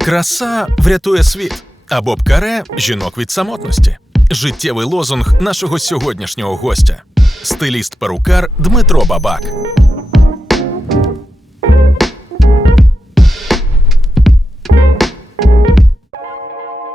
Краса врятує світ. А Боб Каре жінок від самотності. Життєвий лозунг нашого сьогоднішнього гостя. Стиліст-перукар Дмитро Бабак.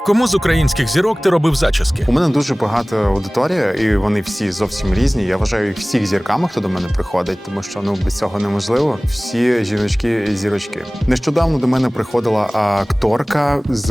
Кому з українських зірок ти робив зачіски? У мене дуже багата аудиторія, і вони всі зовсім різні. Я вважаю їх всіх зірками, хто до мене приходить, тому що ну без цього неможливо. Всі жіночки зірочки. Нещодавно до мене приходила акторка з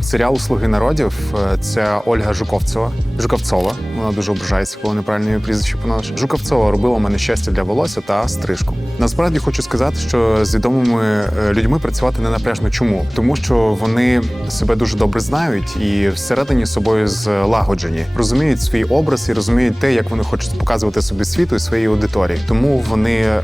серіалу Слуги народів. Це Ольга Жуковцова. Жуковцова. Вона дуже ображається, коли неправильно її прізвище поношу. Жуковцова робила мене щастя для волосся та стрижку. Насправді хочу сказати, що з відомими е, людьми працювати не напряжно. Чому? Тому що вони себе дуже добре знають і всередині собою злагоджені, розуміють свій образ і розуміють те, як вони хочуть показувати собі світу і своїй аудиторії. Тому вони е,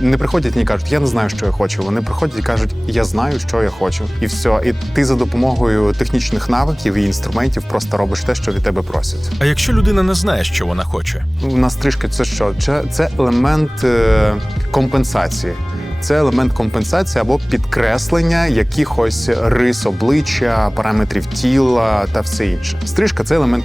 не приходять і не кажуть, я не знаю, що я хочу. Вони приходять і кажуть, я знаю, що я хочу, і все. І ти за допомогою технічних навиків і інструментів просто робиш те, що від тебе просять. А якщо людина не знає, що вона хоче? У нас стрижка це що? Це, це елемент е, компенсації. Це елемент компенсації або підкреслення якихось рис обличчя, параметрів тіла та все інше. Стрижка це елемент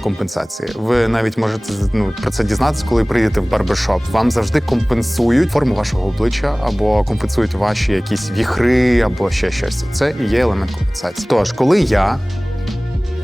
компенсації. Ви навіть можете ну, про це дізнатися, коли прийдете в барбершоп. Вам завжди компенсують форму вашого обличчя або компенсують ваші якісь віхри, або ще щось. Це і є елемент компенсації. Тож, коли я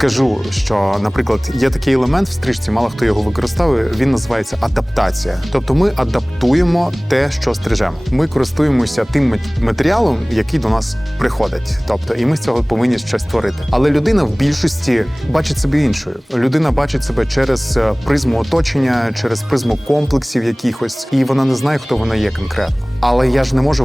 кажу, що, наприклад, є такий елемент в стрижці, мало хто його використовує. Він називається адаптація. Тобто, ми адаптуємо те, що стрижемо. Ми користуємося тим матеріалом, який до нас приходить. Тобто, і ми з цього повинні щось створити. Але людина в більшості бачить себе іншою. Людина бачить себе через е, призму оточення, через призму комплексів якихось, і вона не знає, хто вона є конкретно. Але я ж не можу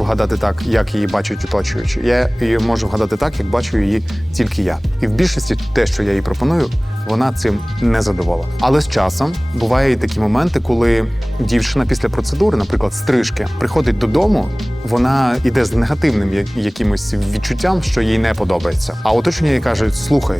вгадати так, як її бачать оточуючі. Я її можу вгадати так, як бачу її тільки я. І в більшості те, що я їй пропоную, вона цим не задоволена. Але з часом буває і такі моменти, коли дівчина після процедури, наприклад, стрижки, приходить додому, вона йде з негативним якимось відчуттям, що їй не подобається. А оточення їй кажуть: слухай.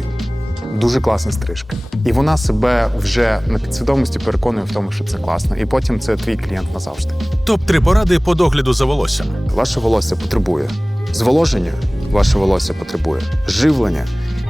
Дуже класна стрижка, і вона себе вже на підсвідомості переконує в тому, що це класно, і потім це твій клієнт назавжди. Топ 3 поради по догляду за волоссям. Ваше волосся потребує зволоження, ваше волосся потребує живлення,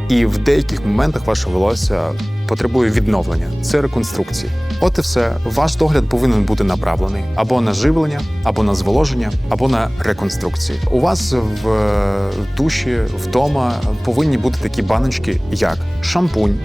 і в деяких моментах ваше волосся потребує відновлення. Це реконструкції. От і все. Ваш догляд повинен бути направлений або на живлення, або на зволоження, або на реконструкції. У вас в е, душі вдома повинні бути такі баночки, як шампунь,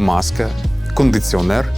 маска, кондиціонер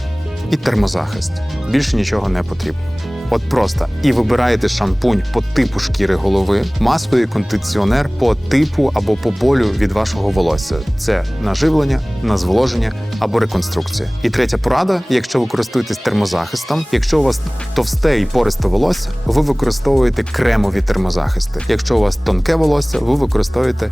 і термозахист. Більше нічого не потрібно. От просто і вибираєте шампунь по типу шкіри голови, маску і кондиціонер по типу або по болю від вашого волосся. Це на живлення, на зволоження або реконструкція. І третя порада: якщо ви користуєтесь термозахистом, якщо у вас товсте і пористе волосся, ви використовуєте кремові термозахисти. Якщо у вас тонке волосся, ви використовуєте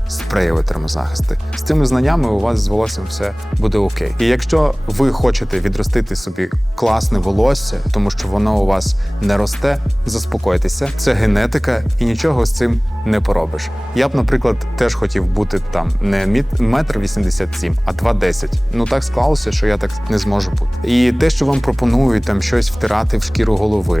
спреєві термозахисти. З цими знаннями у вас з волоссям все буде окей. І якщо ви хочете відростити собі класне волосся, тому що воно у вас не росте, заспокойтеся. Це генетика, і нічого з цим не поробиш. Я б, наприклад, теж хотів бути там не метр вісімдесят сім, а два десять. Ну так склалося, що я так не зможу бути. І те, що вам пропонують там щось втирати в шкіру голови,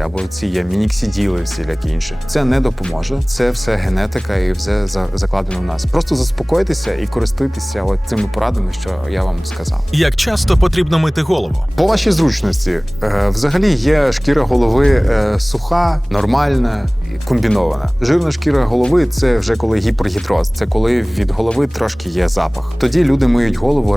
або ці є мініксіділи, всілякі інші, це не допоможе. Це все генетика і все за- закладено в нас. Просто заспокойтеся і користуйтеся от цими порадами, що я вам сказав. Як часто потрібно мити голову? По вашій зручності, е, взагалі є шкіра голови е, суха, нормальна, комбінована. Жирна шкіра голови це вже коли гіпергідроз, це коли від голови трошки є запах. Тоді люди миють голову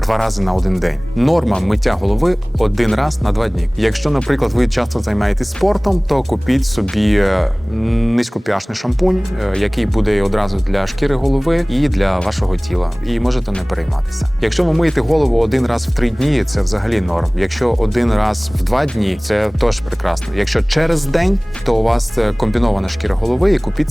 два рази на один день. Норма миття голови один раз на два дні. Якщо, наприклад, ви часто займаєтесь спортом, то купіть собі е, низькоп'яшний шампунь, е, який буде одразу для шкіри голови і для вашого тіла. І можете не перейматися. Якщо ви миєте голову один раз в три дні, це взагалі норм. Якщо один раз в два дні, це теж прекрасно. Якщо через день, то у вас е, комбінована шкіра голови, і купіть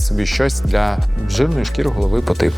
собі щось для жирної шкіри голови по типу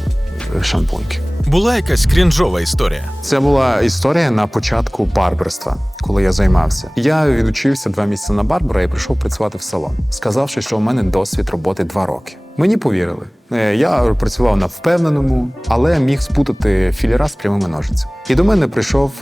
е, шампуньки. Була якась крінжова історія. Це була історія на початку барберства, коли я займався. Я відучився два місяці на барбера і прийшов працювати в салон, сказавши, що у мене досвід роботи два роки. Мені повірили. Е, Я працював на впевненому, але міг спутати філіра з прямими ножицями. І до мене прийшов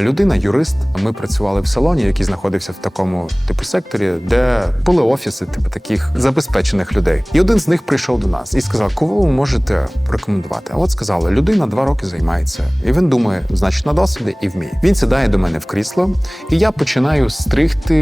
Людина, юрист. Ми працювали в салоні, який знаходився в такому типу секторі, де були офіси, типу таких забезпечених людей. І один з них прийшов до нас і сказав, кого ви можете порекомендувати. А от сказали, людина два роки займається, і він думає, значить, на досвіді і вміє. Він сідає до мене в крісло, і я починаю стригти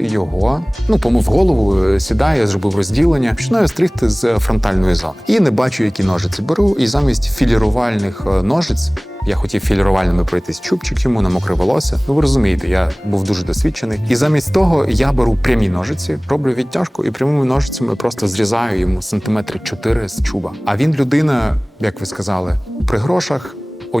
його. Ну, помив голову, е, сідаю, зробив розділення, починаю стригти з фронтальної зони. І не бачу, які ножиці беру. І замість філірувальних е, ножиць. Я хотів філірувальними пройтись чубчик йому на мокре волосся. Ну ви розумієте, я був дуже досвідчений. І замість того я беру прямі ножиці, роблю відтяжку і прямими ножицями просто зрізаю йому сантиметри 4 з чуба. А він людина, як ви сказали, при грошах. У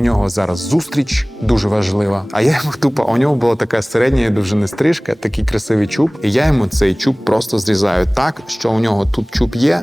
нього зараз зустріч дуже важлива. А я йому тупо, у нього була така середня довжини стрижка, такий красивий чуб. І я йому цей чуб просто зрізаю так, що у нього тут чуб є,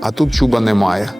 а тут чуба немає.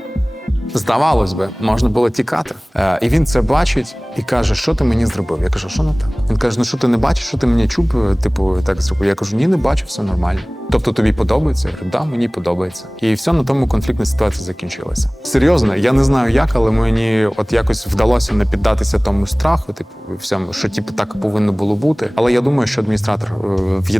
Здавалось би, можна було тікати. Е, і він це бачить і каже: що ти мені зробив? Я кажу, що не так? Він каже: ну що ти не бачиш, що ти мені чуб, е, типу, так зробив? Я кажу, ні, не бачу, все нормально. Тобто тобі подобається? Я говорю, да, мені подобається. І все на тому конфліктна ситуація закінчилася. Серйозно, я не знаю як, але мені от якось вдалося не піддатися тому страху, типу, всьому, що типу так повинно було бути. Але я думаю, що адміністратор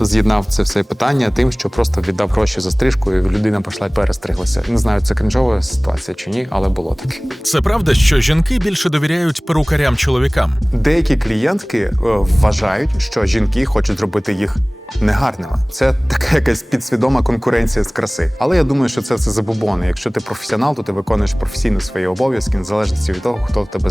е, з'єднав це все питання тим, що просто віддав гроші за стрижку, і людина пішла і перестриглася. Не знаю, це кринжова ситуація чи ні, але було таке. Це правда, що жінки більше довіряють перукарям чоловікам. Деякі клієнтки е, вважають, що жінки хочуть зробити їх негарними. Це така якась підсвідома конкуренція з краси. Але я думаю, що це все забобони. Якщо ти професіонал, то ти виконуєш професійно свої обов'язки, незалежно від того, хто в тебе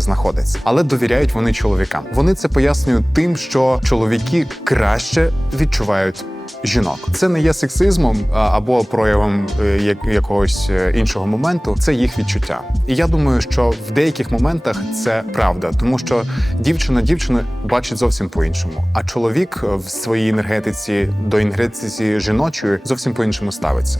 знаходиться. Але довіряють вони чоловікам. Вони це пояснюють тим, що чоловіки краще відчувають. Жінок це не є сексизмом або проявом е, якогось е, іншого моменту. Це їх відчуття. І я думаю, що в деяких моментах це правда, тому що дівчина дівчину бачить зовсім по-іншому. А чоловік е, в своїй енергетиці до енергетиці жіночої зовсім по-іншому ставиться.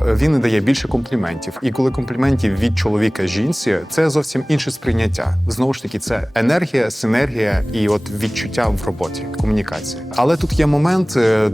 Е, Він дає більше компліментів. І коли компліментів від чоловіка жінці, це зовсім інше сприйняття. Знову ж таки, це енергія, синергія і от відчуття в роботі, комунікація. Але тут є момент е,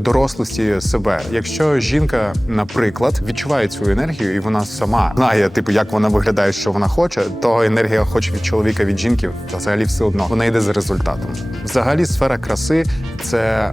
себе. Якщо жінка, наприклад, відчуває цю енергію, і вона сама знає, типу, як вона виглядає, що вона хоче, то енергія хоче від чоловіка, від жінки, взагалі все одно. Вона йде за результатом. Взагалі, сфера краси це.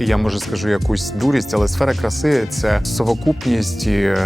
Я може скажу якусь дурість, але сфера краси це совокупність е,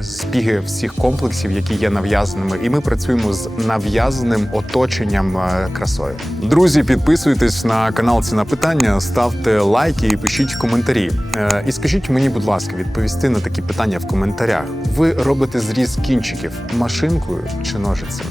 збіги всіх комплексів, які є нав'язаними, і ми працюємо з нав'язаним оточенням е, красою. Друзі, підписуйтесь на канал Ціна питання, ставте лайки і пишіть коментарі. Е, І скажіть мені, будь ласка, відповісти на такі питання в коментарях. Ви робите зріз кінчиків машинкою чи ножицями?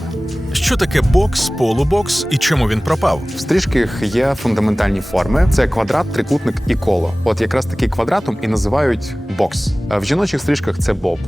Що таке бокс, полубокс і чому він пропав? В стрижках є фундаментальні форми: це квадрат, трикутник і коло. От якраз таки квадратом і називають бокс. В жіночих стрижках це боб.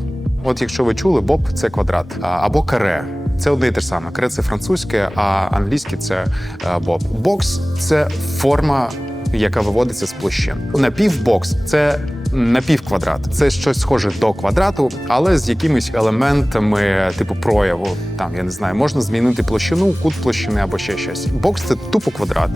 От якщо ви чули, боб це квадрат або каре. Це одне і те ж саме. Каре це французьке, а англійське це е, боб. Бокс це форма, яка виводиться з площин. Напівбокс це напівквадрат. Це щось схоже до квадрату, але з якимись елементами типу прояву. Там я не знаю, можна змінити площину, кут площини або ще щось. Бокс це тупо квадрат.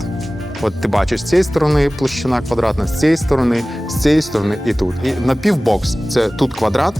От ти бачиш з цієї сторони площина квадратна, з цієї сторони, з цієї сторони і тут. І напівбокс це тут квадрат.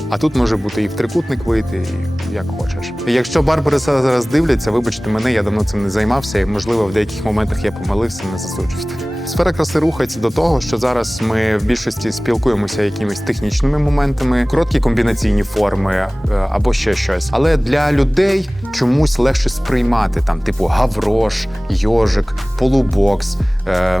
А тут може бути і в трикутник вийти, і як хочеш. Якщо барбари зараз дивляться, вибачте мене, я давно цим не займався, і можливо в деяких моментах я помилився, не засуджуюсь. Сфера краси рухається до того, що зараз ми в більшості спілкуємося якимись технічними моментами, короткі комбінаційні форми е, або ще щось. Але для людей чомусь легше сприймати там, типу гаврош, йожик, полубокс. Е,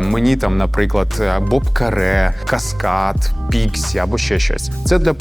мені там, наприклад, е, боб-каре, каскад, піксі або ще щось. Це для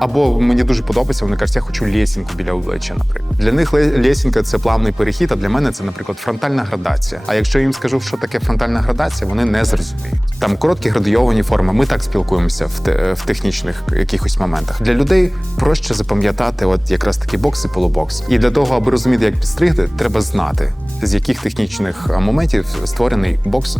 або мені дуже подобається, вони кажуть, я хочу лесінку біля обличчя, наприклад. Для них лесінка це плавний перехід, а для мене це, наприклад, фронтальна градація. А якщо я їм скажу, що таке фронтальна градація, вони не зрозуміють. Там короткі градуйовані форми. Ми так спілкуємося в, те- в технічних якихось моментах. Для людей проще запам'ятати, от якраз такі бокс і полубокс. І для того, аби розуміти, як підстригти, треба знати. З яких технічних моментів створений бокс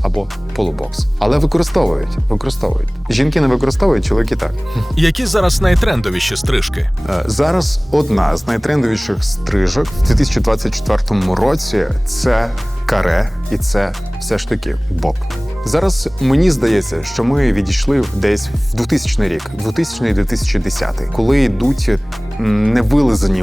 або полубокс, але використовують, використовують. Жінки не використовують, чоловіки так. Які зараз найтрендовіші стрижки? Е, Зараз одна з найтрендовіших стрижок в 2024 році це каре, і це все ж таки боб. Зараз мені здається, що ми відійшли десь в 2000 рік, 2000-2010, коли йдуть невилизані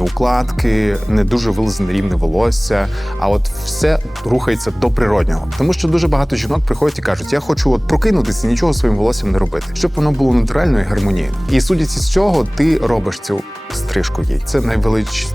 укладки, не дуже вилизане рівне волосся. А от все рухається до природнього. Тому що дуже багато жінок приходять і кажуть: я хочу от прокинутися, нічого своїм волоссям не робити, щоб воно було натурально і гармонійно. І судячи з цього, ти робиш цю стрижку їй. Це найвелич...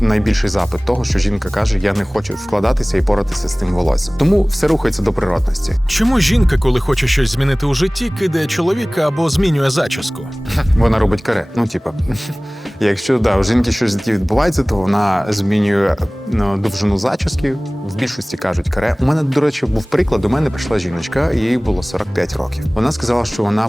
найбільший запит того, що жінка каже: Я не хочу вкладатися і поратися з тим волоссям. Тому все рухається до природності. Чому жінка, коли хоче щось змінити у житті, кидає чоловіка або змінює зачіску? Вона робить каре. Ну, типа, якщо да, у жінки щось житті відбувається, то вона змінює ну, довжину зачіски. В більшості кажуть каре. У мене, до речі, був приклад. До мене прийшла жіночка, їй було 45 років. Вона сказала, що вона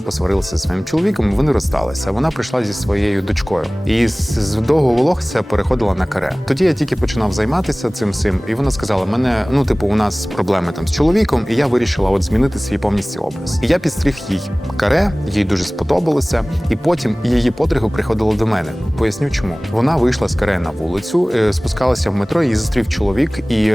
посварилася зі своїм чоловіком, вони розсталися. Вона прийшла зі своєю дочкою. І з, довгого волосся переходила на каре. Тоді я тільки починав займатися цим всім, і вона сказала: мене, ну, типу, у нас проблеми там з чоловіком, і я вирішила от змінити свій повністю образ. І я підстриг їй каре, їй дуже сподобалося. І потім її подруги приходили до мене. Поясню, чому вона вийшла з каре на вулицю, е, спускалася в метро, її зустрів чоловік, і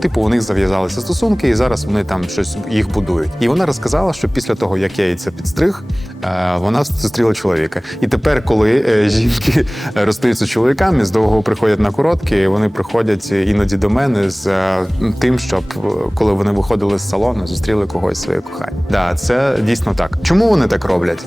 типу у них зав'язалися стосунки, і зараз вони там щось їх будують. І вона розказала, що після того, як я їй це підстриг, е, вона зустріла чоловіка. І тепер, коли е, жінки розстаються чоловіками, з довго приходять на короткі, вони приходять іноді до мене з е, тим, щоб е, коли вони виходили з салону, зустріли когось своє кохання. Да, це дійсно так. Чому вони так роблять?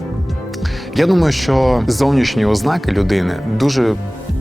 Я думаю, що зовнішні ознаки людини дуже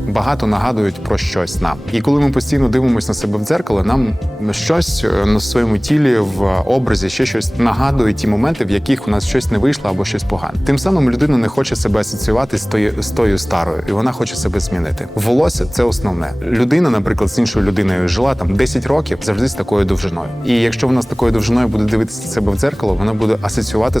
багато нагадують про щось нам. І коли ми постійно дивимося на себе в дзеркало, нам щось е, на своєму тілі в образі ще щось нагадує ті моменти, в яких у нас щось не вийшло або щось погане. Тим самим людина не хоче себе асоціювати з тою, з тою старою, і вона хоче себе змінити. Волосся це основне. Людина, наприклад, з іншою людиною жила там 10 років завжди з такою довжиною. І якщо вона з такою довжиною буде дивитися себе в дзеркало, вона буде асоціювати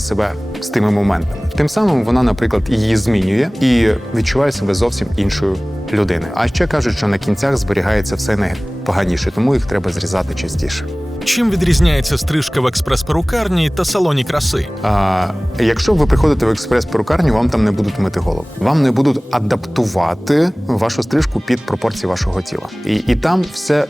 себе з тими моментами. Тим самим вона, наприклад, її змінює і відчуває себе зовсім іншою людиною. А ще кажуть, що на кінцях зберігається все найпоганіше, тому їх треба зрізати частіше. Чим відрізняється стрижка в експрес-перукарні та салоні краси? А, якщо ви приходите в експрес-перукарню, вам там не будуть мити голову. Вам не будуть адаптувати вашу стрижку під пропорції вашого тіла. І, і там все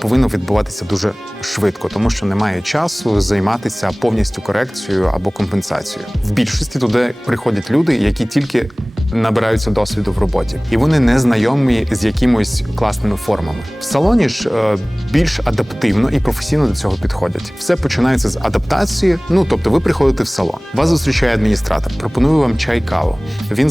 повинно відбуватися дуже швидко, тому що немає часу займатися повністю корекцією або компенсацією. В більшості туди приходять люди, які тільки набираються досвіду в роботі, і вони не знайомі з якимось класними формами. В салоні ж е, більш адаптивно і професійно до цього підходять. Все починається з адаптації. Ну тобто, ви приходите в салон, вас зустрічає адміністратор, пропонує вам чай, каву. Він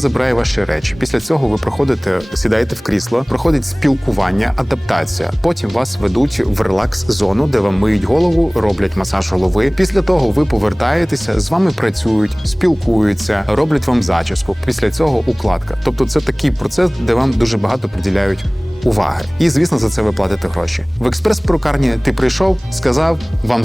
забирає ваші речі. Після цього ви проходите, сідаєте в крісло, проходить спілкування, адаптація. Потім вас ведуть в релакс-зону, де вам миють голову, роблять масаж голови. Після того ви повертаєтеся, з вами працюють, спілкуються, роблять вам зачіску. Після цього укладка. Тобто, це такий процес, де вам дуже багато приділяють. Уваги, і звісно, за це ви платите гроші. В експрес-перукарні ти прийшов, сказав, вам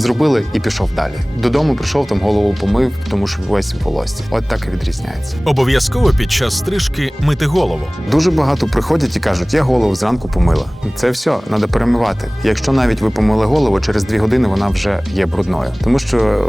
зробили і пішов далі. Додому прийшов, там голову помив, тому що весь в волосся. От так і відрізняється. Обов'язково під час стрижки мити голову. Дуже багато приходять і кажуть, я голову зранку помила. Це все, треба перемивати. Якщо навіть ви помили голову, через дві години вона вже є брудною, тому що.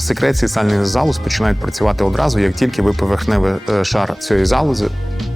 Секреції сальних залоз починають працювати одразу, як тільки ви поверхневий е, шар цієї залози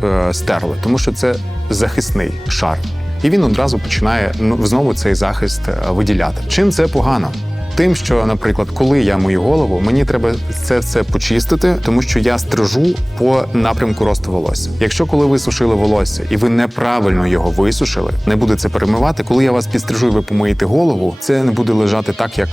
е, стерли, тому що це захисний шар, і він одразу починає ну, знову цей захист е, виділяти. Чим це погано? Тим, що, наприклад, коли я мою голову, мені треба це все почистити, тому що я стрижу по напрямку росту волосся. Якщо коли ви сушили волосся і ви неправильно його висушили, не буде це перемивати. Коли я вас підстрижу і ви помиєте голову, це не буде лежати так, як.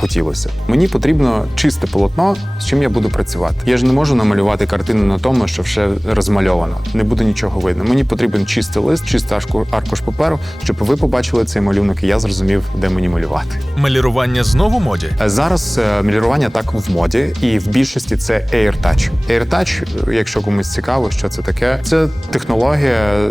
Хотілося. Мені потрібно чисте полотно, з чим я буду працювати. Я ж не можу намалювати картину на тому, що все розмальовано. Не буде нічого видно. Мені потрібен чистий лист, чистий аркуш паперу, щоб ви побачили цей малюнок, і я зрозумів, де мені малювати. Малірування знову моді. Е, Зараз е, мілірування так в моді, і в більшості це AirTouch. AirTouch, е, якщо комусь цікаво, що це таке, це технологія,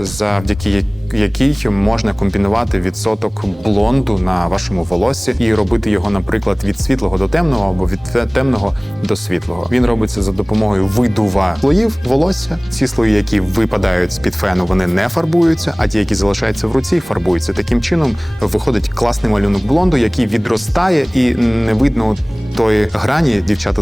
завдяки я- якій можна комбінувати відсоток блонду на вашому волоссі і робити його, наприклад, від світлого до темного або від темного до світлого. Він робиться за допомогою видува слоїв волосся. Ці слої, які випадають з під фену, вони не фарбуються, а ті, які залишаються в руці, фарбуються. Таким чином виходить класний малюнок блонду, який відростає і не видно тої грані дівчата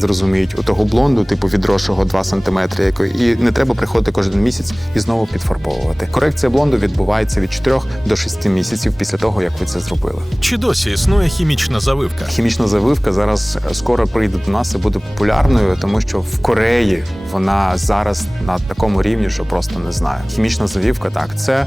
зрозуміють, у того блонду, типу відросшого 2 см, якої і не треба приходити кожен місяць і знову підфарбовувати. Корекція блонду відбувається від 4 до 6 місяців після того, як ви це зробили. Чи досі існує хімічна завивка? Хімічна завивка зараз скоро прийде до нас і буде популярною, тому що в Кореї вона зараз на такому рівні, що просто не знаю. Хімічна завівка, так, це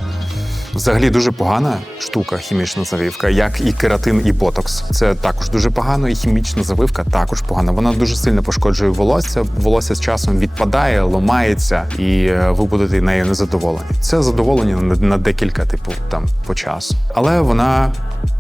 взагалі дуже погана штука, хімічна завивка, як і кератин, і ботокс. Це також дуже погано, і хімічна завивка також погана. Вона дуже сильно пошкоджує волосся. Волосся з часом відпадає, ламається, і е, ви будете нею незадоволені. Це задоволення на, на декілька, типу, там по часу. Але вона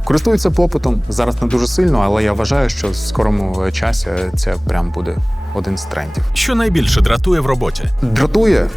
Користується попитом зараз не дуже сильно, але я вважаю, що в скорому часі це прям буде один з трендів. Що найбільше дратує в роботі? Дратує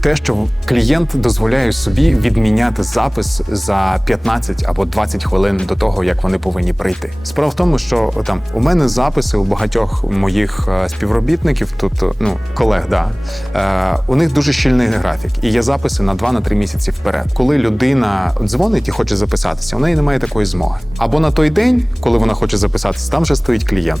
те, що клієнт дозволяє собі відміняти запис за 15 або 20 хвилин до того, як вони повинні прийти. Справа в тому, що там у мене записи у багатьох моїх е, співробітників, тут ну колег, да е, у них дуже щільний графік, і є записи на 2-3 місяці вперед. Коли людина дзвонить і хоче записатися, у неї немає такої змоги. Або на той день, коли вона хоче записатися, там вже стоїть клієнт.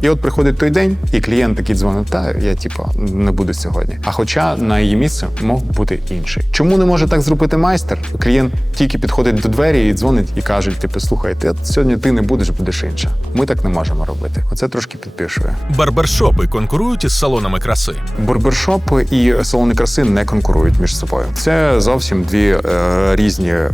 І от приходить той день, і клієнт такий дзвонить, та я типу, не буду сьогодні. А хоча на її місце бути інший. Чому не може так зробити майстер? Клієнт тільки підходить до двері і дзвонить і каже: типу, слухай, ти сьогодні ти не будеш, будеш інша. Ми так не можемо робити. Оце трошки підпишує. Барбершопи конкурують із салонами краси. Барбершопи і салони краси не конкурують між собою. Це зовсім дві е, різні е,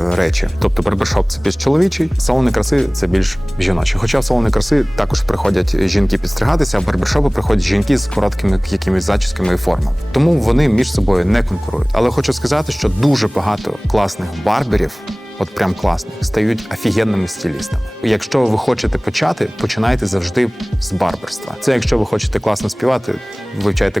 речі. Тобто, барбершоп це більш чоловічий, салони краси це більш жіночі. Хоча в салони краси також приходять жінки підстригатися, а в барбершопи приходять жінки з короткими якимись зачісками і формами. Тому вони між собою не конкурують. Але хочу сказати, що дуже багато класних барберів. От прям класних, стають офігенними стилістами. Якщо ви хочете почати, починайте завжди з барберства. Це якщо ви хочете класно співати, вивчайте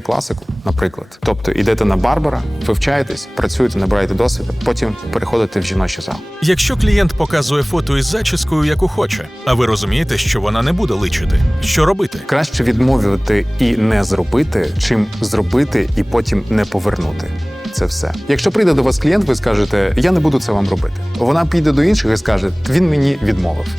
класику, наприклад. Тобто йдете на барбера, вивчаєтесь, працюєте, набираєте досвід, потім переходите в жіночий зал. Якщо клієнт показує фото із зачіскою, яку хоче, а ви розумієте, що вона не буде личити, що робити? Краще відмовити і не зробити, чим зробити і потім не повернути. Це все. Якщо прийде до вас клієнт, ви скажете, я не буду це вам робити. Вона піде до інших і скаже, він мені відмовив.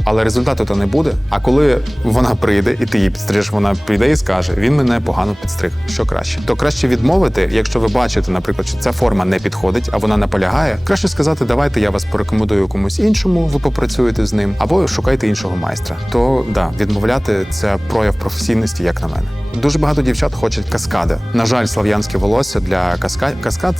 Але результату то не буде. А коли вона прийде і ти її підстрижеш, вона прийде і скаже, він мене погано підстриг. Що краще? То краще відмовити, якщо ви бачите, наприклад, що ця форма не підходить, а вона наполягає. Краще сказати, давайте я вас порекомендую комусь іншому, ви попрацюєте з ним, або шукайте іншого майстра. То да, відмовляти це прояв професійності, як на мене. Дуже багато дівчат хочуть каскади. На жаль, слав'янське волосся для каскад. Каскад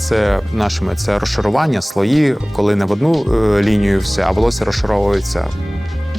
це нашими це розшарування, слої, коли не в одну е, лінію все, а волосся розшаровується.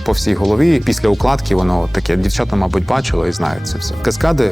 По всій голові після укладки воно таке дівчата, мабуть, бачили і знають це все. Каскади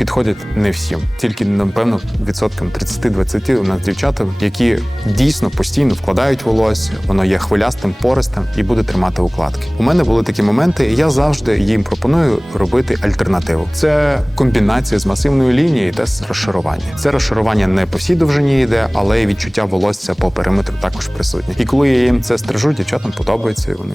підходять не всім, тільки напевно відсоткам 30-20 у нас дівчата, які дійсно постійно вкладають волосся, воно є хвилястим, пористим і буде тримати укладки. У мене були такі моменти, і я завжди їм пропоную робити альтернативу. Це комбінація з масивною лінією та з розшарування. Це розшарування не по всій довжині йде, але й відчуття волосся по периметру також присутнє. І коли я їм це стрижу, дівчатам подобається, і вони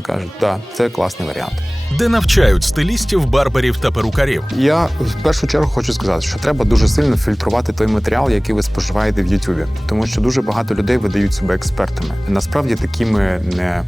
кажуть, да, це класний варіант. Де навчають стилістів, барберів та перукарів? Я в першу чергу хочу сказати, що треба дуже сильно фільтрувати той матеріал, який ви споживаєте в Ютубі, тому що дуже багато людей видають себе експертами. Насправді такими не.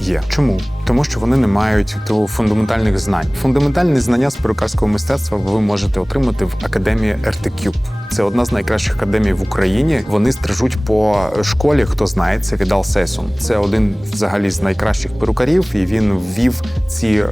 Є чому? Тому що вони не мають того фундаментальних знань. Фундаментальні знання з перукарського мистецтва ви можете отримати в академії RTCube. Це одна з найкращих академій в Україні. Вони стрижуть по школі. Хто знає, це Відал Сесун. Це один взагалі з найкращих перукарів, і він ввів ці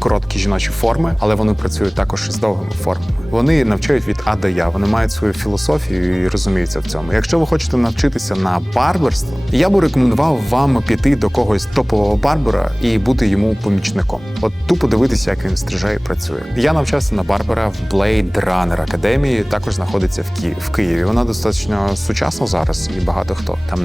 короткі жіночі форми, але вони працюють також з довгими формами. Вони навчають від А до Я. Вони мають свою філософію і розуміються в цьому. Якщо ви хочете навчитися на барберство, я би рекомендував вам піти до когось топового барбера і бути йому помічником. От тупо дивитися, як він стриже і працює. Я навчався на барбера в Blade Runner академії. Також знаходиться в Ки- в Києві. Вона достатньо сучасна зараз, і багато хто там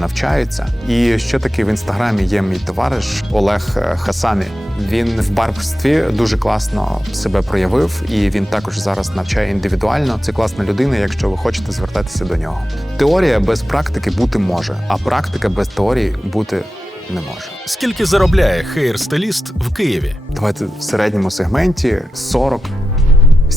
навчається. І ще таки в інстаграмі є мій товариш Олег е, Хасамі. Він в барберстві дуже класно себе проявив, і він також зараз навчає індивідуально. Це класна людина, якщо ви хочете звертатися до нього. Теорія без практики бути може, а практика без теорії бути не може. Скільки заробляє хейр-стиліст в Києві? Давайте в середньому сегменті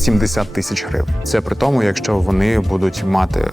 40-70 тисяч гривень. Це при тому, якщо вони будуть мати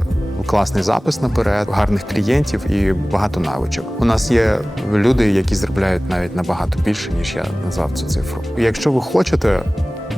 класний запис наперед, гарних клієнтів і багато навичок. У нас є люди, які заробляють навіть набагато більше, ніж я назвав цю цифру. Якщо ви хочете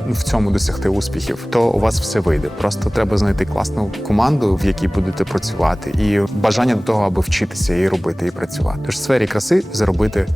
в цьому досягти успіхів, то у вас все вийде. Просто треба знайти класну команду, в якій будете працювати, і бажання до того, аби вчитися і робити, і працювати. Тож в сфері краси заробити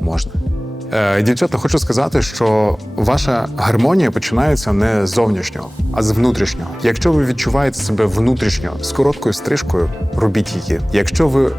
можна. Е, Дівчата, хочу сказати, що ваша гармонія починається не з зовнішнього, а з внутрішнього. Якщо ви відчуваєте себе внутрішньо з короткою стрижкою, робіть її. Якщо ви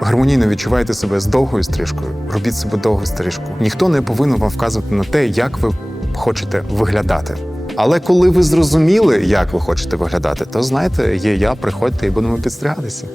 гармонійно відчуваєте себе з довгою стрижкою, робіть себе довгу стрижку. Ніхто не повинен вам вказувати на те, як ви хочете виглядати. Але коли ви зрозуміли, як ви хочете виглядати, то знаєте, є я, приходьте і будемо підстригатися.